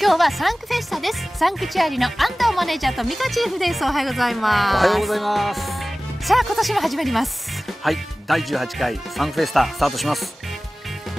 今日はサンクフェスタです。サンクチュアリの安藤マネージャーとミカチーフです。おはようございおます。はようございます。さあ今年も始まります。はい第18回サンクフェスタスタートします。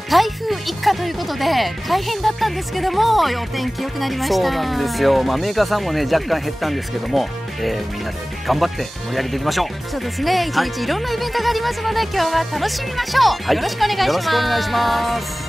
台風一過ということで大変だったんですけどもお天気良くなりました。そうなんですよ。まあメーカーさんもね若干減ったんですけども、えー、みんなで頑張って盛り上げていきましょう。そうですね。一はい。日いろんなイベントがありますので、今日は楽しみましょう、はい。よろしくお願いします。よろしくお願いします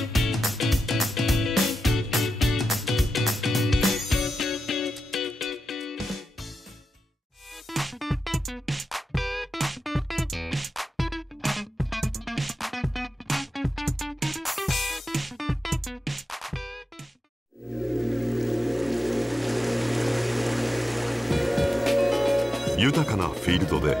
豊かなフィールドで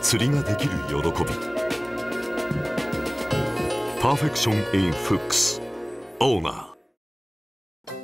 釣りができる喜び。パーフェクション・イン・フックス。オーナー。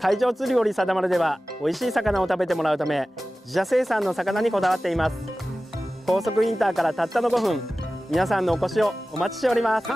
海上釣り堀定丸では美味しい魚を食べてもらうため自社生産の魚にこだわっています。高速インターからたったの5分。皆さんのお越しをお待ちしております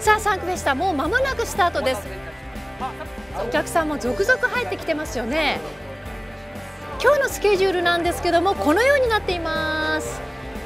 さあサンクフェスタもう間もなくスタートです。お客さんも続々入ってきてますよね。今日のスケジュールなんですけどもこのようになっています。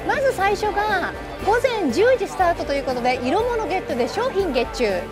まず最初が午前10時スタートということで色物ゲットで商品月中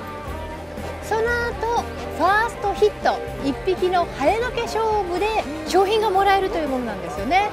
その後ファーストヒット1匹のハエの毛勝負で商品がもらえるというものなんですよね。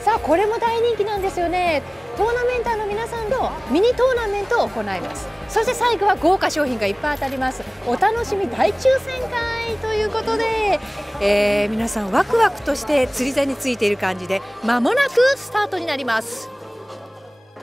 さあこれも大人気なんですよね。トーナメンターの皆さんとミニトーナメントを行います。そして最後は豪華商品がいっぱい当たります。お楽しみ大抽選会ということで、えー皆さんワクワクとして釣り竿についている感じで間もなくスタートになります。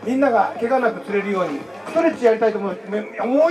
みんなが怪我なく釣れるようにストレッチやりたいと思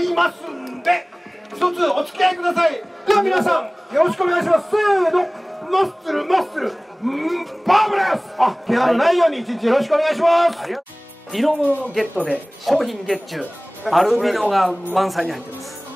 いますんで一つお付き合いください。では皆さんよろしくお願いします。せーのマッスルマッスル。うんパーブレス。あ怪我のないように一日よろしくお願いします。色物ゲットで商品月中アルビノが満載に入ってます。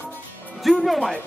10秒前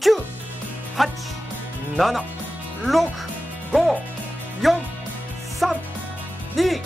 987654321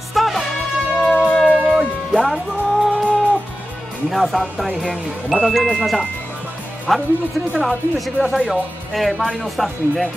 スタート!やるぞー!皆さん大変お待たせいたしました。アルビノ釣れたらアピールしてくださいよ、えー周りのスタッフにね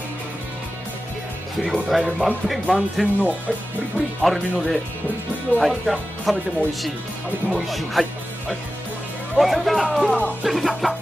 釣り応え満点。満点のプリプリ。アルビノでプリプリのワンちゃん。食べても美味しい。食べても美味しい。はい。ち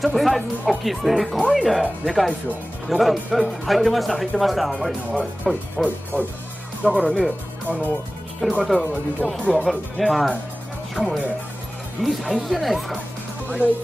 ょっとサイズ大きいですでねかいね。でかいですよ。よかった。入ってました入ってましたはい。はいアルビノはい。はい。はい。だからねあの知ってる方が言うとすぐわかるね、はしかもねいいサイズじゃないですか。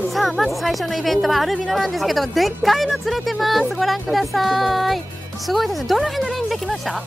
さあまず最初のイベントはアルビノなんですけどでっかいの釣れてます。ご覧くださいすごいですね。どの辺のレンジできました？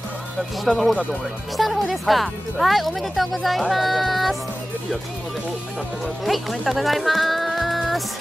下の方だと思います。下の方ですか？はい、おめでとうございます。はい。おめでとうございます。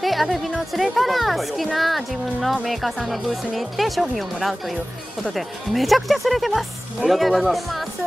でアルビノを釣れたら好きな自分のメーカーさんのブースに行って商品をもらうということでめちゃくちゃ釣れてます。ありがとうございます。盛り上がってます。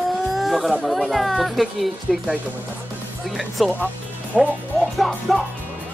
今からまだまだすごいな突撃していきたいと思います。次。そうあおお来た来た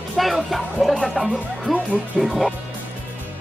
来たよ来た来た来たむくむっていこ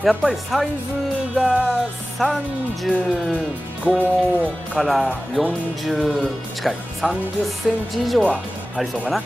やっぱりサイズが35から40近い。30センチ以上はありそうかな。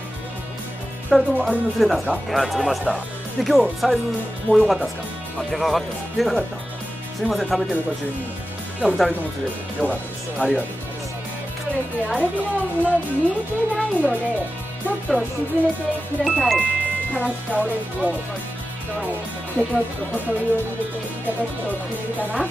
2人ともアルミの釣れたんですか？はい釣れました。で今日サイズも良かったですか？あでかかったです。でかかった。すいません食べてる途中に。2人とも釣れて良かったです。ありがとうございます。そうですね、アルビノが見えてないので、ちょっと沈めてください。からしかオレンジを。はい。で、ちょっと細いように入れていただくと釣れるかな。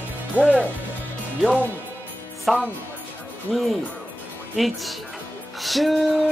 54321終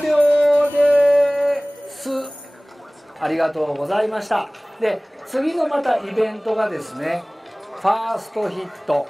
了です。ありがとうございました。で次のまたイベントがですねファーストヒット、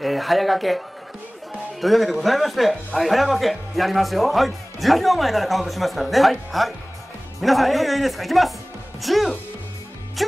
えー早掛け。というわけでございまして、はい。早掛け。やりますよ。はい。10秒前からカウントしますからね。はい。皆さん、はい。いよいよいいですか？いきます。10 9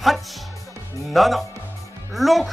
8 7 6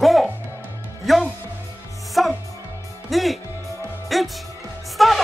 5 4 3 2 1スタート！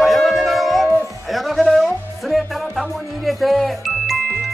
早掛けだよ。早掛けだよ。釣れたらタモに入れて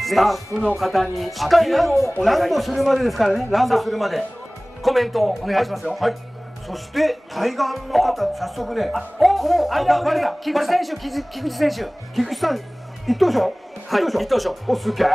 スタッフの方にしっかりランいたします。ドするまでですからね。ランドするまで。コメントをお願いしますよ。はい、そして対岸の方早速ね。おお間をバレた。菊池選手菊菊池選手。菊池さん一等賞？はい一等賞おすげえ。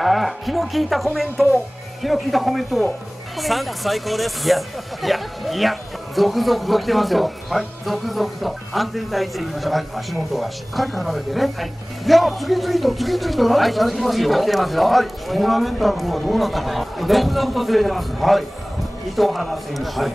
気の利いたコメントを。昨日聞いたコメントを。3区最高です。いやいや。いや。続々と来てますよ。はい。続々と。安全第一でいきましょう。はい。足元はしっかり離れてね。はい。いや次々と次々とランドされてますよ。はい来てますよ。はい。トーナメンタルの方はどうなったかな。続々と釣れてます。はい。糸原選手、はい。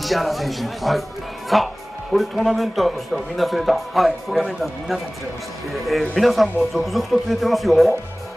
石原選手。もはい。さあこれトーナメンタルの人はみんな釣れた？はいトーナメンターの皆さん釣れました。えーえー皆さんも続々と釣れてますよ。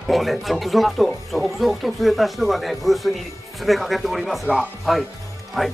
もうね続々と続々と釣れた人がねブースに詰めかけておりますが。はい。はい。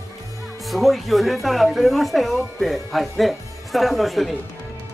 すごい勢いで。釣れたら釣れましたよって、はい。ねスタッフの人に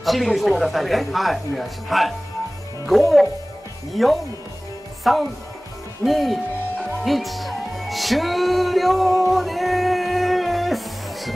アピールしてくださいね。はい。お願いします。はい。五、四、三、二、一、終了です。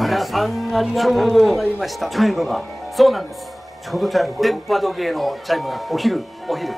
皆さんありがとうございました。チャイムがそうなんです。ちょうどチャイム電波時計のチャイムがお昼お昼。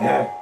ね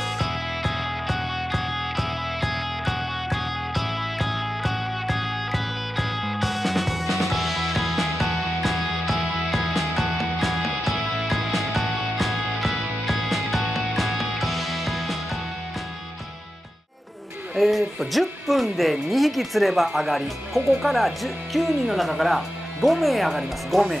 えーっと10分で2匹釣れば上がり。ここから10 9人の中から5名上がります。5名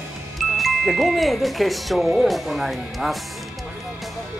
で5名で決勝を行います。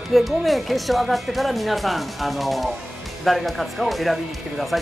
で5名決勝上がってから皆さんあの誰が勝つかを選びに来てください。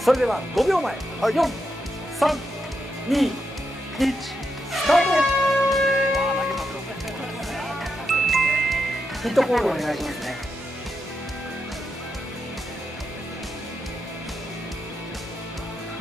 それでは5秒前、4 3 2 1スタート。ヒットコールお願いしますね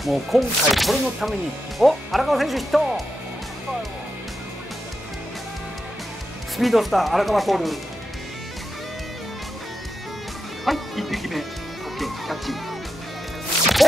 もう今回これのために。お荒川選手ヒット。スピードスター荒川コール。はい1匹目 OK キャッチ。お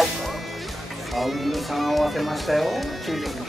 サウリングさん合わせましたよ。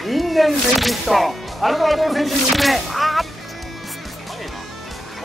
インデン選手ヒット。荒川コール選手2匹目。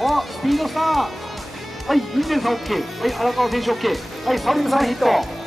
おスピードスター。はいインデンさん OK はい荒川選手 OK はいサウリングさんヒット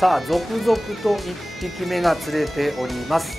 さあ続々と1匹目が釣れております。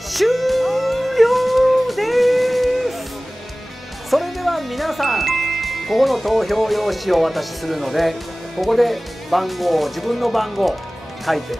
終了です。それでは皆さんここの投票用紙をお渡しするのでここで番号を自分の番号書いて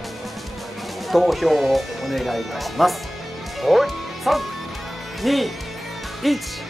投票をお願いいたします。321ス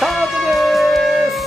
タートです。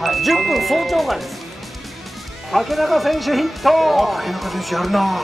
はい、10分早朝からです竹中選手ヒット。竹中選手やるな。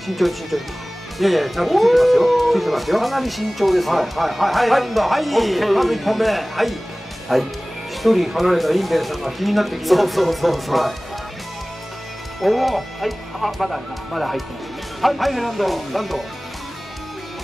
慎重に慎重に。いやいやちゃんとついてますよ。ついてますよ。かなり慎重ですよはいはいはいはい。はい。まず1本目。はい。はい。一人離れたインデンさんが気になって気になって。そうそうそうそう。はい。おおはい。あまだまだ入ってないはい、はい、ランド、ランド。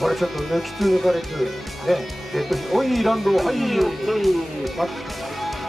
これちょっと抜きつ抜かれつ、ね、デッドヒおい、ランド、はい、はい、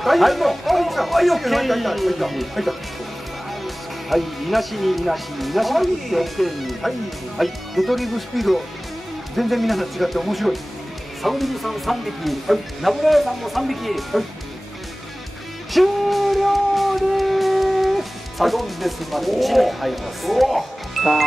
はい、ランド、はい、来た。はい、オッケー、はい、入った、入った、入った。はい、いなしにいなし、いなしはい。に振ってオッケーに。はい、はい、レトリーブスピード、全然皆さん違って面白い。サウリブさん3匹、はい、ナブラヤさんも3匹、はい、終了です。サドンデスマッチに入ります。さあ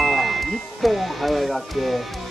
1本早がけ。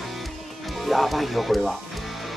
やばいよこれは。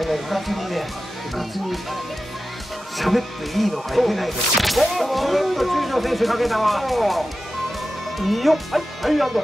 うかつにね、うかつに。喋っていいのかいけないのか。おっと中条選手かけたわ。いいよ、はい、はい、ランド。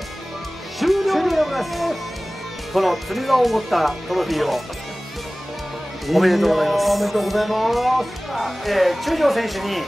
終了終了です。この釣り竿を持ったトロフィーを。おめでとうございます。おめでとうございます。えー中条選手に、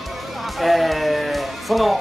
えーその、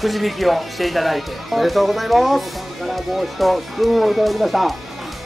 くじ引きをしていただいて。おめでとうございます。さんから帽子とスプーンをいただきました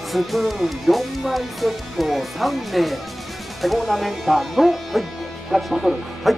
スプーン4枚セットを3名トーナメンターの、はい、キャッチボトル。はい。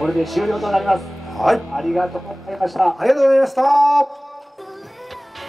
これで終了となりますはい。ありがとうございました。ありがとうございました。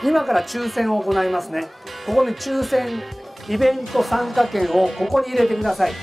今から抽選を行いますね。ここに抽選イベント参加券をここに入れてください。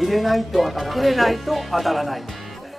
入れないと当たらない。入れないと当たらない。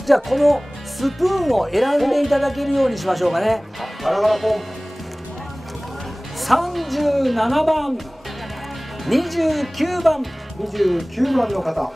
じゃあこのスプーンを選んでいただけるようにしましょうかね。ガラガラポン37番。29番。29番の方。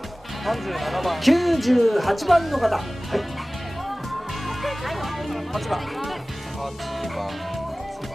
98番。の方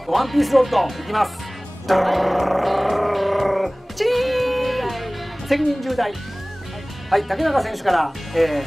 ワンピースロッドいきます。チーン。責任重大。はい竹中選手から、え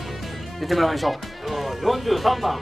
ー、出てもらいましょう。43番。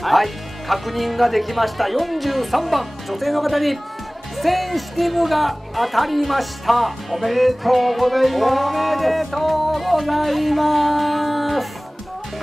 はい、確認ができました。43番。女性の方にセンシティブが当たりました。おめでとうございおます。めでとうございます。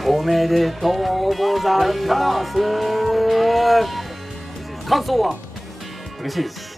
おめでとう。ございます。感想は？嬉しいです。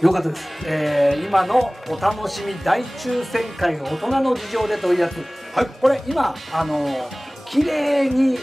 よかったです、えー今のお楽しみ大抽選会大人の事情でというやつはい。これ今あの綺麗に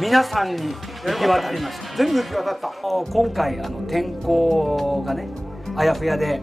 皆さんに行き渡りました。全部行き渡った。今回あの天候がねあやふやで、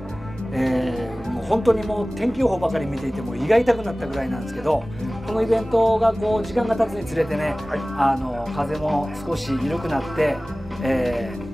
えーもう本当にもう天気予報ばかり見ていても胃が痛くなったぐらいなんですけどこのイベントがこう時間が経つにつれてね、あの風も少し緩くなって、えー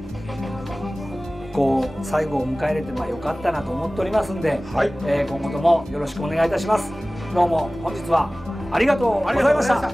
こう最後を迎えれてまあ良かったなと思っておりますんで、はい。えー今後ともよろしくお願いいたします。どうも本日はありがとうございました。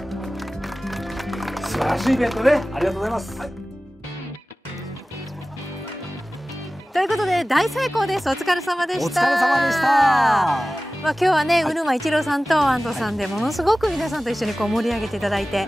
素晴らしいイベントね。ありがとうございます、ということで大成功です。お疲れ様でした。お疲れ様でした。まあ今日はね、うぬま一郎さんと安藤さんでものすごく皆さんと一緒にこう盛り上げていただいて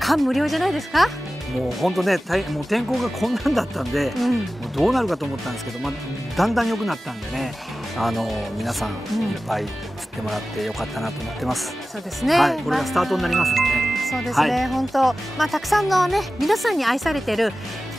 感無量じゃないですか？もう本当ね大もう天候がこんなんだったんで、うん。もうどうなるかと思ったんですけど、まあ、だんだん良くなったんでねあの皆さんうん。いっぱい釣ってもらってよかったなと思ってます、そうですね、はい。これがスタートになりますんでね、そうですね、本当、まあ、たくさんのね、皆さんに愛されてる。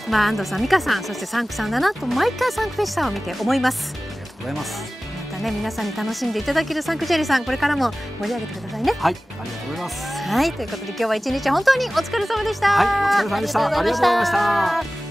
まあ、安藤さん、美香さん、そしてサンクさんだなと、毎回サンクフェスタを見て思います。ありがとうございますまたね、皆さんに楽しんでいただけるサンクチェリーさん、これからも盛り上げてくださいね。はいありがとうございますはい、ということで、今日は一日本当にお疲れ様でした。はいお疲れ様でしたありがとうございました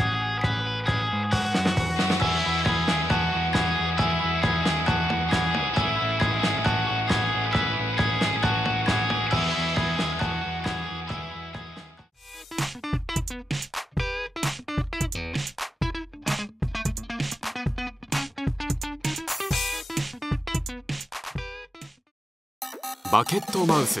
バケットマウス。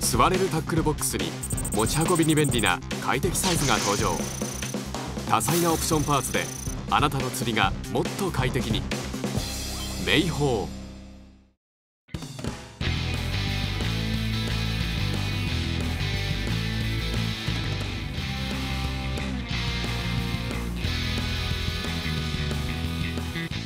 座れるタックルボックスに持ち運びに便利な快適サイズが登場。多彩なオプションパーツであなたの釣りがもっと快適に。名宝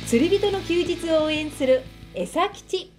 釣り人の休日を応援する「えさきち」